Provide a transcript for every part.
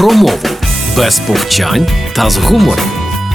про мову без повчань та з гумором.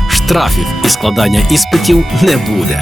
Штрафів і складання іспитів не буде.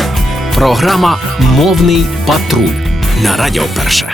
Програма Мовний патруль на Радіо Перше.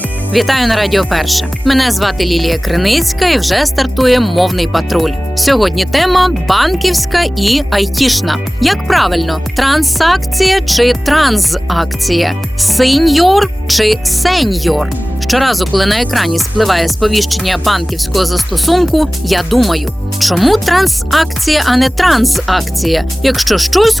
Вітаю на Радіо Перше. Мене звати Лілія Криницька і вже стартує мовний патруль. Сьогодні тема банківська і айтішна. Як правильно, трансакція чи транзакція, сеньор чи сеньор? Щоразу, коли на екрані спливає сповіщення банківського застосунку, я думаю, чому трансакція, а не транзакція, якщо щось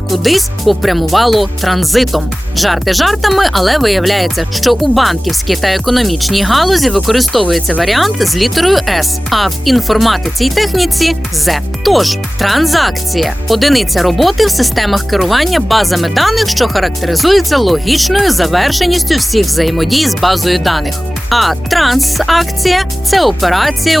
кудись попрямувало транзитом. Жарти жартами, але виявляється, що у банківській та економічній галузі використовується варіант з літерою С, а в інформатиці й техніці З. Тож транзакція одиниця роботи в системах керування базами даних, що характеризується логічною завершеністю всіх взаємодій з базою даних. А трансакція це операція,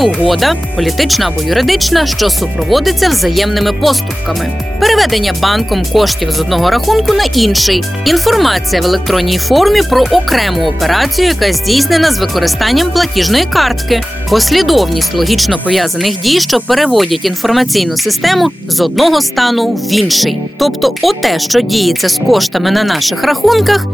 угода, політична або юридична, що супроводиться взаємними поступками. Переведення банком коштів з одного рахунку на інший. Інформація в електронній формі про окрему операцію, яка здійснена з використанням платіжної картки, послідовність логічно пов'язаних дій, що переводять інформаційну систему з одного стану в інший. Тобто, оте, що діється з коштами на наших рахунках,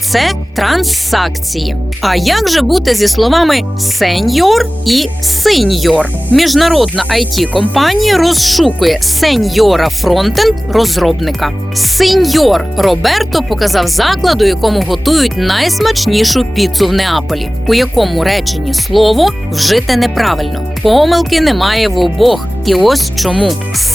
це трансакції. А як же бути зі словами сеньор і синьор? Міжнародна it компанія розшукує сеньора фронтенд розробника. Сеньор Роберто показав заклад, у якому готують найсмачнішу піцу в Неаполі, у якому реченні слово вжите неправильно. Помилки немає в обох. І ось чому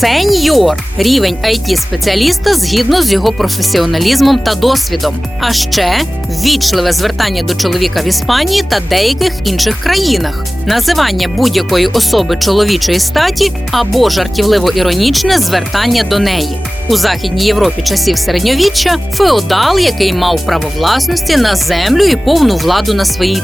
сеньор рівень it спеціаліста згідно з його професіоналізмом та досвідом. А ще ввічливе звертання до чоловіка в Іспанії та деяких інших країнах, називання будь-якої особи чоловічої статі або жартівливо іронічне звертання до неї. У західній Європі часів середньовіччя феодал, який мав право власності на землю і повну владу на своїй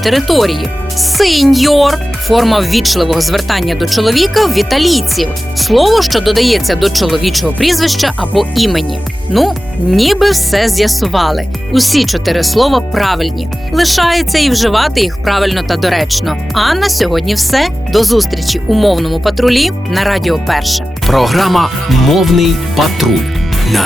території. Сеньор форма ввічливого звертання до чоловіка в італійців, слово, що додається до чоловічого прізвища або імені. Ну, ніби все з'ясували. Усі чотири слова правильні. Лишається і вживати їх правильно та доречно. А на сьогодні все. До зустрічі у мовному патрулі на Радіо Перше. Програма Мовний патруль на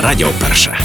Радіо Перше.